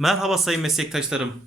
Merhaba sayın meslektaşlarım.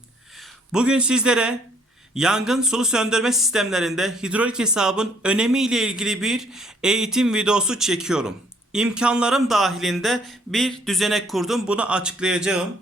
Bugün sizlere yangın sulu söndürme sistemlerinde hidrolik hesabın önemi ile ilgili bir eğitim videosu çekiyorum. İmkanlarım dahilinde bir düzenek kurdum. Bunu açıklayacağım.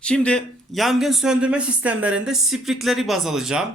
Şimdi yangın söndürme sistemlerinde sprikleri baz alacağım.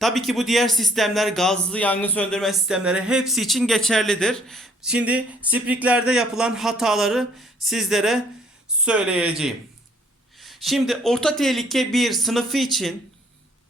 Tabii ki bu diğer sistemler gazlı yangın söndürme sistemleri hepsi için geçerlidir. Şimdi spriklerde yapılan hataları sizlere söyleyeceğim. Şimdi orta tehlike bir sınıfı için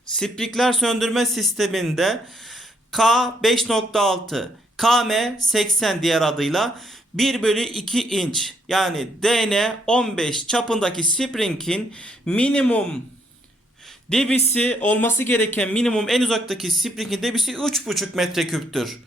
sprikler söndürme sisteminde K5.6 KM 80 diğer adıyla 1 bölü 2 inç yani DN 15 çapındaki springin minimum debisi olması gereken minimum en uzaktaki springin debisi 3,5 metreküptür.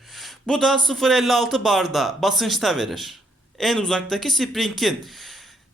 Bu da 0.56 barda basınçta verir. En uzaktaki springin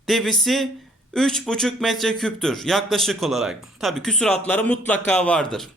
debisi 3,5 metreküptür yaklaşık olarak. Tabii küsuratları mutlaka vardır.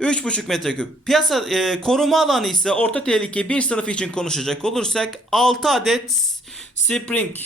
3,5 metreküp. Piyasa e, koruma alanı ise orta tehlike bir sınıf için konuşacak olursak 6 adet spring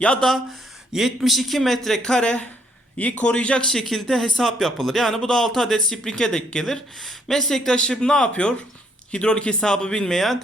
ya da 72 metrekareyi koruyacak şekilde hesap yapılır. Yani bu da 6 adet spring'e denk gelir. Meslektaşım ne yapıyor? Hidrolik hesabı bilmeyen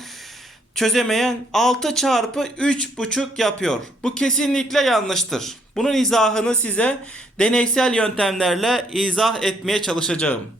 çözemeyen 6 çarpı 3,5 yapıyor. Bu kesinlikle yanlıştır. Bunun izahını size deneysel yöntemlerle izah etmeye çalışacağım.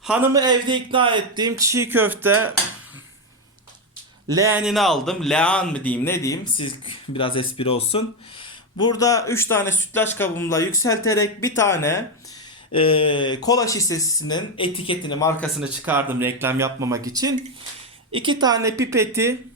Hanımı evde ikna ettiğim çiğ köfte leğenini aldım. Leğen mi diyeyim ne diyeyim siz biraz espri olsun. Burada 3 tane sütlaç kabımla yükselterek bir tane e, kola şişesinin etiketini markasını çıkardım reklam yapmamak için. 2 tane pipeti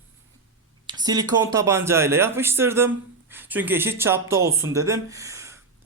silikon tabancayla yapıştırdım. Çünkü eşit çapta olsun dedim.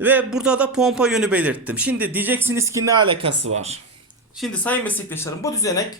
Ve burada da pompa yönü belirttim. Şimdi diyeceksiniz ki ne alakası var? Şimdi sayın meslektaşlarım bu düzenek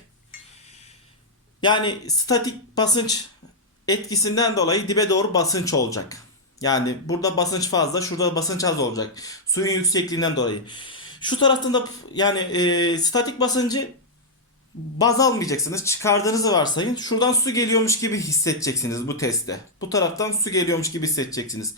yani statik basınç etkisinden dolayı dibe doğru basınç olacak. Yani burada basınç fazla, şurada basınç az olacak. Suyun yüksekliğinden dolayı. Şu taraftan da yani e, statik basıncı baz almayacaksınız. Çıkardığınızı varsayın. Şuradan su geliyormuş gibi hissedeceksiniz bu testte. Bu taraftan su geliyormuş gibi hissedeceksiniz.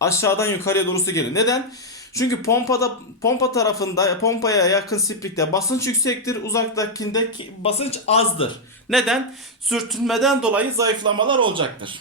Aşağıdan yukarıya doğru su geliyor. Neden? Çünkü pompada pompa tarafında pompaya yakın sprikte basınç yüksektir. Uzaktakinde ki- basınç azdır. Neden? Sürtünmeden dolayı zayıflamalar olacaktır.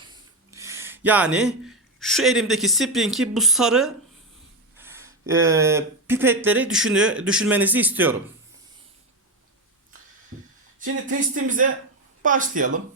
Yani şu elimdeki springi bu sarı e, pipetleri düşünü, düşünmenizi istiyorum. Şimdi testimize başlayalım.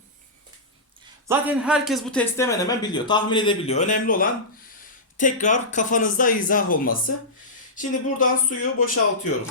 Zaten herkes bu testi hemen hemen biliyor. Tahmin edebiliyor. Önemli olan tekrar kafanızda izah olması. Şimdi buradan suyu boşaltıyorum.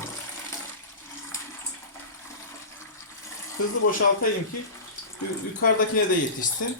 Hızlı boşaltayım ki yu- yukarıdakine de yetişsin.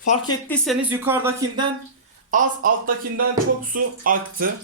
Fark ettiyseniz yukarıdakinden az alttakinden çok su aktı.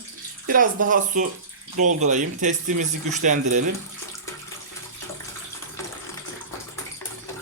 Biraz daha su doldurayım. Testimizi güçlendirelim.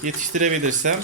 Yetiştirebilirsem.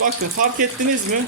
Bakın fark ettiniz mi?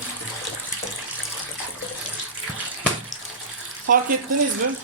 Fark ettiniz mi?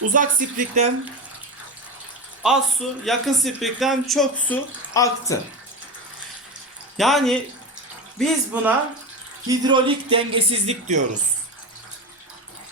Uzak sprikten az su, yakın sprikten çok su aktı. Yani biz buna hidrolik dengesizlik diyoruz.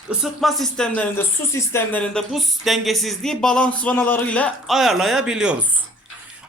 Isıtma sistemlerinde, su sistemlerinde bu dengesizliği balans vanalarıyla ayarlayabiliyoruz.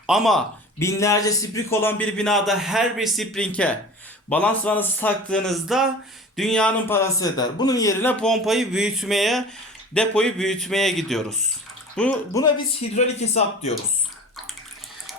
Ama binlerce spring olan bir binada her bir springe balans vanası taktığınızda dünyanın parası eder. Bunun yerine pompayı büyütmeye, depoyu büyütmeye gidiyoruz. Bu, buna biz hidrolik hesap diyoruz.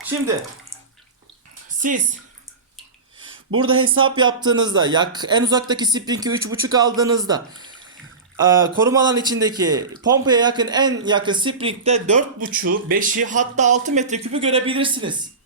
Şimdi siz burada hesap yaptığınızda yak, en uzaktaki springi 3.5 aldığınızda e, koruma alanı içindeki pompaya yakın en yakın springde 4.5'u 5'i hatta 6 metreküpü görebilirsiniz.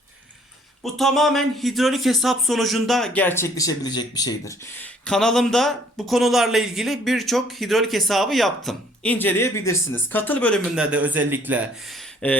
Bu tamamen hidrolik hesap sonucunda gerçekleşebilecek bir şeydir. Kanalımda bu konularla ilgili birçok hidrolik hesabı yaptım. İnceleyebilirsiniz. Katıl bölümünde de özellikle e,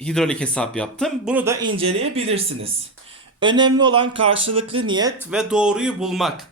hidrolik hesap yaptım. Bunu da inceleyebilirsiniz. Önemli olan karşılıklı niyet ve doğruyu bulmak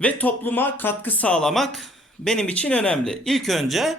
ve topluma katkı sağlamak benim için önemli. İlk önce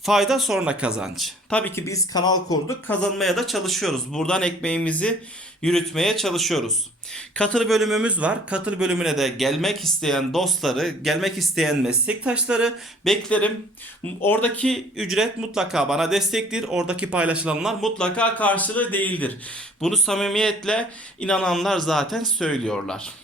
fayda sonra kazanç. Tabii ki biz kanal kurduk, kazanmaya da çalışıyoruz. Buradan ekmeğimizi yürütmeye çalışıyoruz. Katıl bölümümüz var. Katıl bölümüne de gelmek isteyen dostları, gelmek isteyen meslektaşları beklerim. Oradaki ücret mutlaka bana destektir. Oradaki paylaşılanlar mutlaka karşılığı değildir. Bunu samimiyetle inananlar zaten söylüyorlar.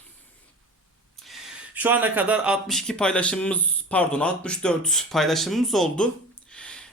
Şu ana kadar 62 paylaşımımız, pardon 64 paylaşımımız oldu.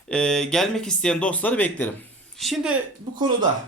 Ee, gelmek isteyen dostları beklerim. Şimdi bu konuda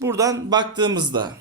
buradan baktığımızda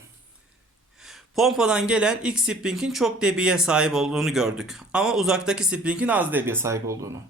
pompadan gelen ilk Spring'in çok debiye sahip olduğunu gördük. Ama uzaktaki Spring'in az debiye sahip olduğunu.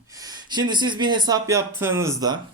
Şimdi siz bir hesap yaptığınızda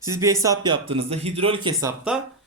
siz bir hesap yaptığınızda hidrolik hesapta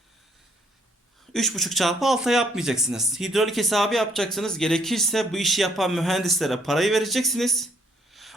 3.5 çarpı 6 yapmayacaksınız. Hidrolik hesabı yapacaksınız. Gerekirse bu işi yapan mühendislere parayı vereceksiniz.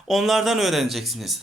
Onlardan öğreneceksiniz.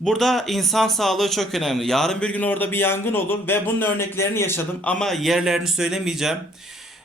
Burada insan sağlığı çok önemli. Yarın bir gün orada bir yangın olur ve bunun örneklerini yaşadım ama yerlerini söylemeyeceğim.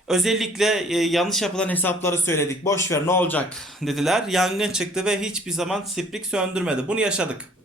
Özellikle e, yanlış yapılan hesapları söyledik. Boş ver ne olacak dediler. Yangın çıktı ve hiçbir zaman sprik söndürmedi. Bunu yaşadık.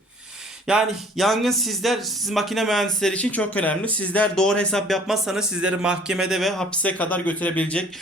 Yani yangın sizler, siz makine mühendisleri için çok önemli. Sizler doğru hesap yapmazsanız sizleri mahkemede ve hapise kadar götürebilecek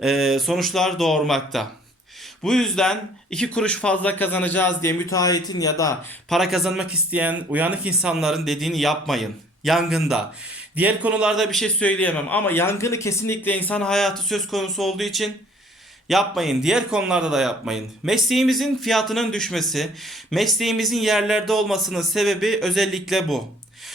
e, sonuçlar doğurmakta. Bu yüzden iki kuruş fazla kazanacağız diye müteahhitin ya da para kazanmak isteyen uyanık insanların dediğini yapmayın. Yangında. Diğer konularda bir şey söyleyemem ama yangını kesinlikle insan hayatı söz konusu olduğu için Yapmayın. Diğer konularda da yapmayın. Mesleğimizin fiyatının düşmesi, mesleğimizin yerlerde olmasının sebebi özellikle bu.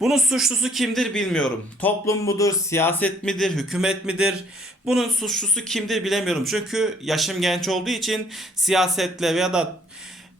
Bunun suçlusu kimdir bilmiyorum. Toplum mudur, siyaset midir, hükümet midir? Bunun suçlusu kimdir bilemiyorum. Çünkü yaşım genç olduğu için siyasetle veya da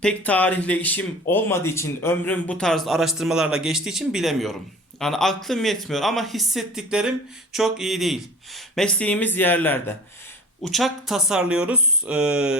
pek tarihle işim olmadığı için ömrüm bu tarz araştırmalarla geçtiği için bilemiyorum. Yani aklım yetmiyor ama hissettiklerim çok iyi değil. Mesleğimiz yerlerde. Uçak tasarlıyoruz e,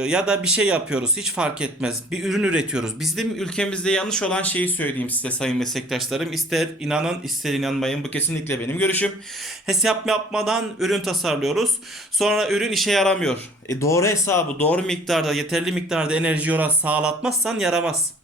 ya da bir şey yapıyoruz hiç fark etmez. Bir ürün üretiyoruz. Bizim ülkemizde yanlış olan şeyi söyleyeyim size sayın meslektaşlarım. İster inanın ister inanmayın bu kesinlikle benim görüşüm. Hesap yapmadan ürün tasarlıyoruz. Sonra ürün işe yaramıyor. E, doğru hesabı doğru miktarda yeterli miktarda enerji oran sağlatmazsan yaramaz.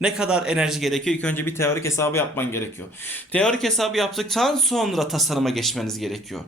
Ne kadar enerji gerekiyor? İlk önce bir teorik hesabı yapman gerekiyor. Teorik hesabı yaptıktan sonra tasarıma geçmeniz gerekiyor.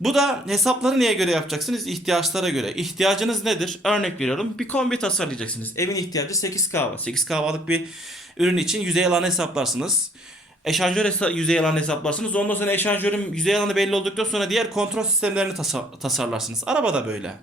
Bu da hesapları neye göre yapacaksınız? İhtiyaçlara göre. İhtiyacınız nedir? Örnek veriyorum. Bir kombi tasarlayacaksınız. Evin ihtiyacı 8 kahve. 8 kahvalık bir ürün için yüzey alanı hesaplarsınız. Eşanjör hesa- yüzey alanı hesaplarsınız. Ondan sonra eşanjörün yüzey alanı belli olduktan sonra diğer kontrol sistemlerini tasa- tasarlarsınız. Araba da böyle.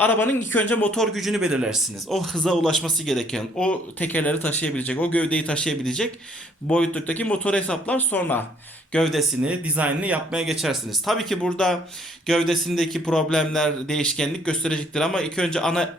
Arabanın ilk önce motor gücünü belirlersiniz. O hıza ulaşması gereken, o tekerleri taşıyabilecek, o gövdeyi taşıyabilecek boyutluktaki motor hesaplar sonra gövdesini, dizaynını yapmaya geçersiniz. Tabii ki burada gövdesindeki problemler değişkenlik gösterecektir ama ilk önce ana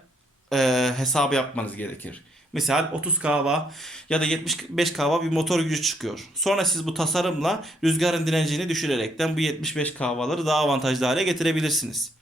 e, hesabı yapmanız gerekir. Misal 30 kahva ya da 75 kahva bir motor gücü çıkıyor. Sonra siz bu tasarımla rüzgarın direncini düşürerekten bu 75 kahvaları daha avantajlı hale getirebilirsiniz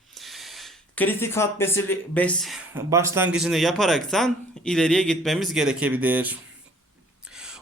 kritik hat besili, bes başlangıcını yaparaktan ileriye gitmemiz gerekebilir.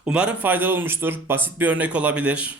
Umarım faydalı olmuştur. Basit bir örnek olabilir.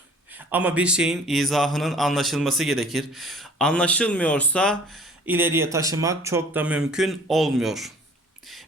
Ama bir şeyin izahının anlaşılması gerekir. Anlaşılmıyorsa ileriye taşımak çok da mümkün olmuyor.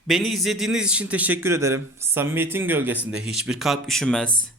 Beni izlediğiniz için teşekkür ederim. Samimiyetin gölgesinde hiçbir kalp üşümez.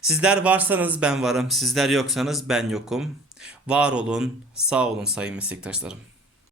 Sizler varsanız ben varım, sizler yoksanız ben yokum. Var olun, sağ olun sayın meslektaşlarım.